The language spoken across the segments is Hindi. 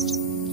मैंने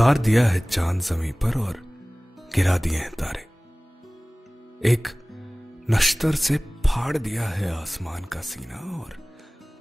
उतार दिया है चाँद ज़मीन पर और गिरा दिए हैं तारे। एक नश्तर से फाड़ दिया है आसमान का सीना और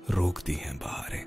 रोक दी हैं बहारें।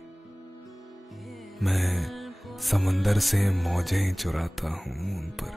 मैं समंदर से मौजें चुराता हूँ, उन पर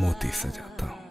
मोती सजाता हूँ।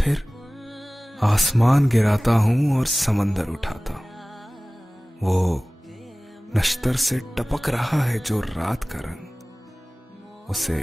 फिर आसमान गिराता हूँ और समंदर उठाता हूँ। वो नश्तर से टपक रहा है जो रात का रंग उसे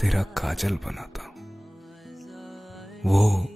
तेरा काजल बनाता। हूँ वो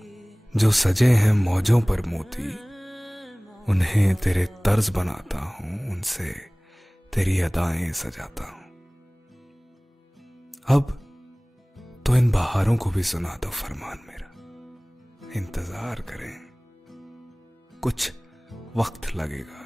जो सजे हैं मौजों पर मोती, उन्हें तेरे तर्ज बनाता हूँ, उनसे तेरी अदाएँ सजाता हूँ। अब तो इन बहारों को भी सुना दो फरमान मेरा। इंतज़ार करें। कुछ वक्त लगेगा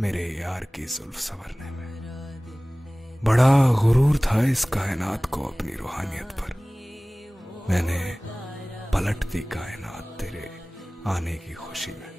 मेरे यार की जुल्फ संवरने में। बड़ा गुरूर था इस कायनात को अपनी रूहानियत पर। मैंने पलट दी कायनात तेरे आने की खुशी में।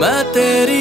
मैं तेरी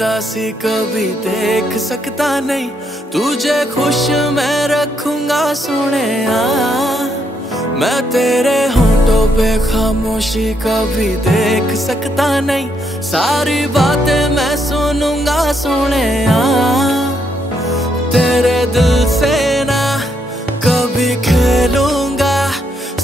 उदासी कभी देख सकता नहीं। तुझे खुश मैं रखूँगा सुने मैं तेरे होंठों पे खामोशी कभी देख सकता नहीं। सारी बातें मैं सुनूँगा सुने तेरे दिल से ना कभी खेलूँगा।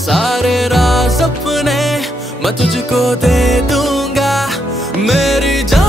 सारे राज अपने, मैं तुझको दे दूँगा। मेरी जान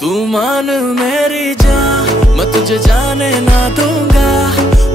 तू मान मेरी जान, मैं तुझे जाने ना दूँगा।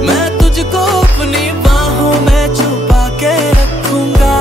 मैं तुझको अपनी बाहों में छुपा के रखूँगा।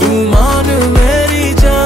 तू मान मेरी जा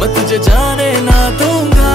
मैं तुझे जाने ना दूँगा।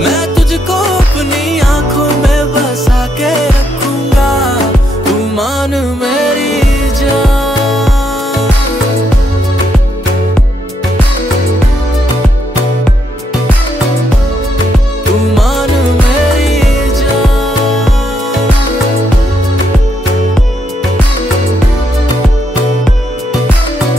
मैं तुझको अपनी आँखों में बसा के रखूँगा। तू मान मेरी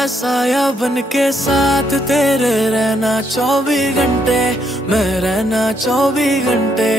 मैं साया बन के साथ तेरे रहना चौबीस घंटे, मैं रहना चौबीस घंटे।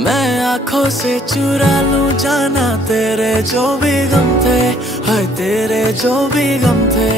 मैं आँखों से चुरा लूँ जाना तेरे जो भी गम थे, हाय तेरे जो भी गम थे।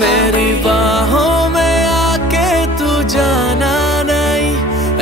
मेरी बाहों में आके तू जाना नहीं,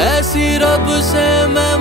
ऐसी रब से मैं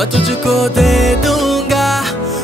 मैं तुझको दे दूँगा।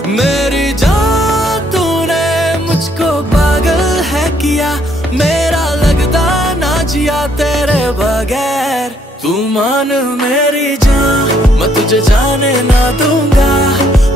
मेरी जान तूने मुझको पागल है किया। मेरा लगदा ना जिया तेरे बगैर। तू मान मेरी जान, मैं तुझे जाने ना दूँगा।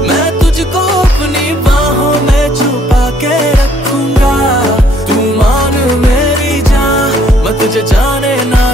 मैं तुझको अपनी बाहों में छुपा के रखूँगा। तू मान मेरी जान, मैं तुझे जाने ना